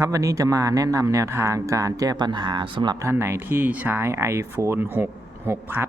ครับวันนี้จะมาแนะนำแนวทางการแก้ปัญหาสำหรับท่านไหนที่ใช้ iPhone 6 6พัด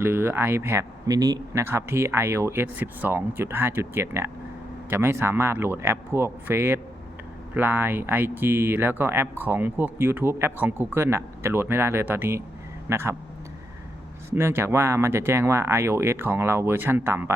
หรือ iPad mini นะครับที่ iOS 12.5.7 เนี่ย จะไม่สามารถโหลดแอปพวก Face Line IG แล้วก็แอปของพวก YouTube แอปของ Google น่ะ จะโหลดไม่ได้เลยตอนนี้นะครับ เนื่องจากว่ามันจะแจ้งว่า iOS ของเราเวอร์ชั่นต่ำไป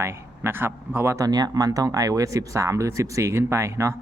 นะครับ เพราะว่าตอนนี้มันต้อง iOS 13 หรือ 14 ขึ้นไปเนาะ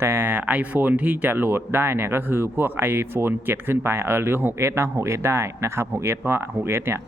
แต่ iPhone ที่จะโหลดได้เนี่ยก็คือพวก iPhone 7 ขึ้นไปเออหรือ 6s นะ 6s ได้นะครับ 6s เพราะว่า 6s เนี่ย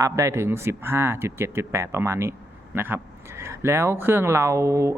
อัพได้ถึง 15.7.8 ประมาณนี้นะครับ แล้วเครื่องเรา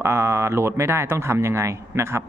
อ่าโหลดไม่ได้ต้องทำยังไงนะครับ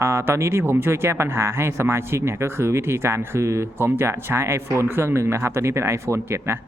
อาตอนนี้ที่ผมช่วยแก้ปัญหาให้สมาชิกเนี่ยก็คือวิธีการคือผมจะใช้ iPhone เครื่องหนึ่งนะครับ ตอนนี้เป็น iPhone 7 นะ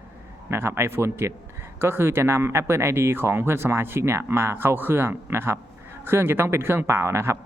นะครับ iPhone 7 ก็คือจะนำ Apple ID ของเพื่อนสมาชิกเนี่ยมาเข้าเครื่องนะครับ เครื่องจะต้องเป็นเครื่องเปล่านะครับ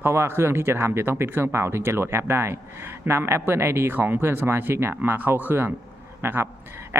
เพราะว่าเครื่องที่จะทำจะต้องเป็นเครื่องเปล่าถึงจะโหลดแอปได้นำ Apple ID ของเพื่อนสมาชิกเนี่ยมาเข้าเครื่องนะครับ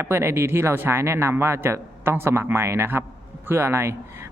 Apple ID ที่เราใช้แนะนำว่าจะต้องสมัครใหม่นะครับ เพื่ออะไร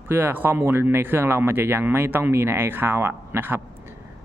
เพื่อข้อมูลในเครื่องเรามันจะยังไม่ต้องมีใน iCloud อะนะครับ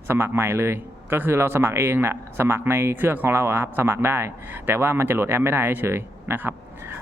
สมัครใหม่เลยก็คือเราสมัครเองนะสมัครในเครื่องของเราอะครับสมัครได้ แต่ว่ามันจะโหลดแอปไม่ได้เฉยๆนะครับ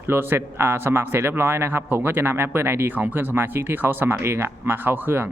โหลดเสร็จสมัครเสร็จเรียบร้อยนะครับ ผมก็จะนำ Apple ID ของเพื่อนสมาชิกที่เขาสมัครเองอะมาเข้าเครื่อง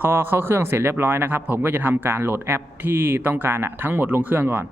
พอเข้าเครื่องเสร็จเรียบร้อยนะครับ ผมก็จะทำการโหลดแอปที่ต้องการอะทั้งหมดลงเครื่องก่อน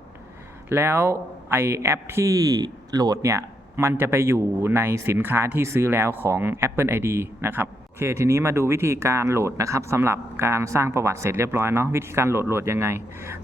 แล้วไอแอปที่โหลดเนี่ยมันจะไปอยู่ในสินค้าที่ซื้อแล้วของ Apple ID นะครับโอเคทีนี้มาดูวิธีการโหลดนะครับสำหรับการสร้างประวัติเสร็จเรียบร้อยเนาะวิธีการโหลดโหลดยังไง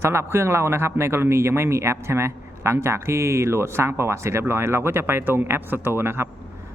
สำหรับเครื่องเรานะครับในกรณียังไม่มีแอปใช่ไหม หลังจากที่โหลดสร้างประวัติเสร็จเรียบร้อย เราก็จะไปตรง App Store นะครับ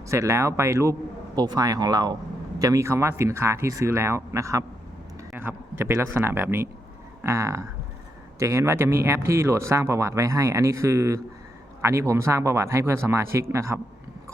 เสร็จแล้วไปรูปโปรไฟล์ของเรา จะมีคำว่าสินค้าที่ซื้อแล้วนะครับนะครับ จะเป็นลักษณะแบบนี้อ่าจะเห็นว่าจะมีแอปที่โหลดสร้างประวัติไว้ให้ อันนี้คือ อันนี้ผมสร้างประวัติให้เพื่อนสมาชิกนะครับ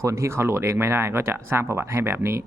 คนที่เขาโหลดเองไม่ได้ ก็จะสร้างประวัติให้แบบนี้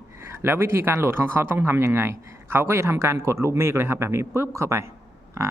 แล้ววิธีการโหลดของเขาต้องทำยังไง เขาก็จะทำการกดรูปเมฆเลยครับแบบนี้ปุ๊บเข้าไป อ่า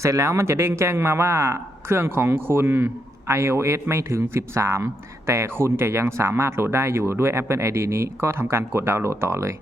เสร็จแล้วมันจะเด้งแจ้งมาว่า เครื่องของคุณ iOS ไม่ถึง 13 แต่คุณจะยังสามารถโหลดได้อยู่ด้วย Apple ID นี้ก็ทำการกดดาวน์โหลดต่อเลย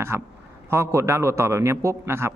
นะครับพอกดดาวน์โหลดต่อแบบนี้ปุ๊บนะครับ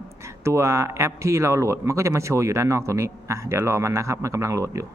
ตัวแอปที่เราโหลดมันก็จะมาโชว์อยู่ด้านนอกตรงนี้อะเดี๋ยวรอมันนะครับมันกำลังโหลดอยู่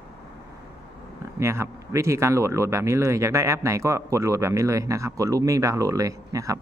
เนี่ยครับวิธีการโหลดโหลดแบบนี้เลยอยากได้แอปไหนก็กดโหลดแบบนี้เลยนะครับกดรูปเมฆดาวน์โหลดเลยนะครับ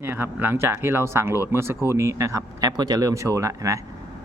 เนี่ยครับหลังจากที่เราสั่งโหลดเมื่อสักครู่นี้นะครับแอปก็จะเริ่มโชว์แล้วเห็นไหม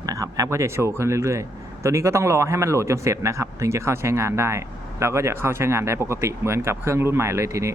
นะครับแอปก็จะโชว์ขึ้นเรื่อยๆ ตัวนี้ก็ต้องรอให้มันโหลดจนเสร็จนะครับ ถึงจะเข้าใช้งานได้ เราก็จะเข้าใช้งานได้ปกติเหมือนกับเครื่องรุ่นใหม่เลยทีนี้